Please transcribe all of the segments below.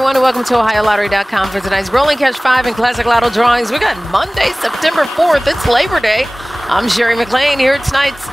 everyone, and welcome to OhioLottery.com for tonight's Rolling Cash 5 and Classic Lotto drawings. We got Monday, September 4th. It's Labor Day. I'm Sherry McLean here at tonight's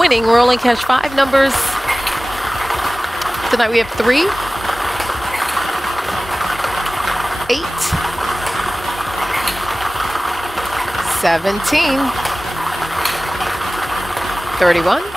winning Rolling Cash 5 numbers. Tonight we have 3, 8, 17, 31,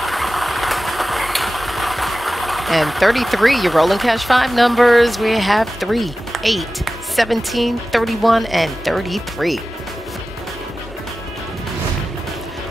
and 33. Your rolling cash five numbers. We have 3, 8, 17, 31, and 33.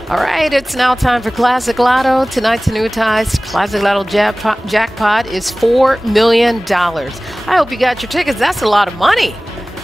All right, it's now time for Classic Lotto. Tonight's annuitized Classic Lotto jackpot, jackpot is $4 million. I hope you got your tickets. That's a lot of money.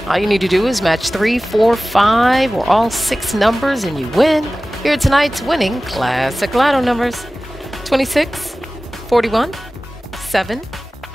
All you need to do is match three, four, five, or all six numbers, and you win. Here are tonight's winning Classic Lotto numbers 26, 41, 7,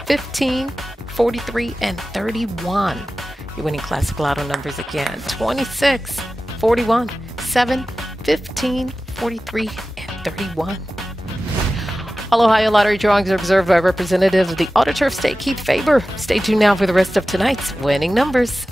15, 43, and 31. You're winning Classic Lotto numbers again 26, 41, 7, 15, 43, and 31. All Ohio Lottery drawings are observed by representatives of the Auditor of State Keith Faber. Stay tuned now for the rest of tonight's winning numbers.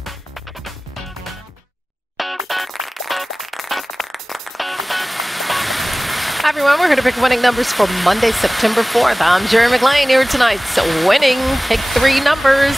Everyone, we're here to pick winning numbers for Monday, September 4th. I'm Jerry McLean here tonight. So winning, pick three numbers.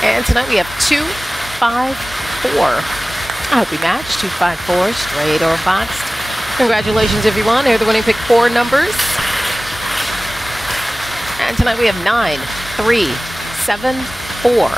And tonight we have two, five, four. I hope we match two, five, four, straight or boxed. Congratulations everyone. Here are the winning pick four numbers. And tonight we have nine, three, seven, four.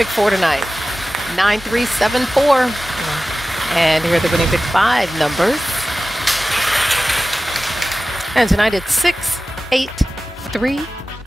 Pick four tonight. Nine, three, seven, four. And here are the winning pick five numbers. And tonight it's six, eight, three,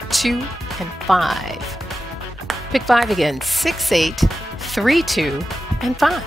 two, and five. Pick five again six, eight, three, two, and five.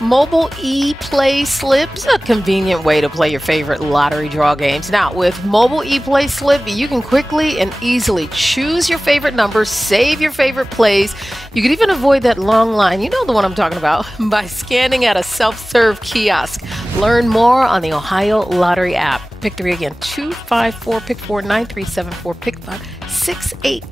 Mobile e-play slips, a convenient way to play your favorite lottery draw games. Now, with mobile e-play slip, you can quickly and easily choose your favorite numbers, save your favorite plays. You can even avoid that long line. You know the one I'm talking about by scanning at a self-serve kiosk. Learn more on the Ohio Lottery app. Pick three again, two, five, four, pick four, nine, three, seven, four, pick five, six, eight,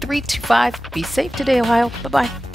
three, two, five. Be safe today, Ohio. Bye-bye.